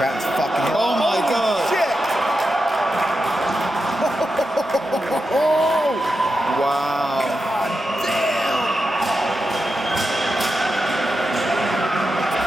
Fucking. Oh my Holy god! Shit! wow. God damn.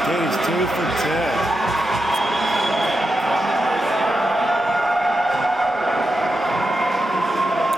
Dude, he's two for ten.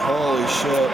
Holy shit.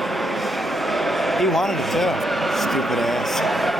He wanted it too. Stupid ass.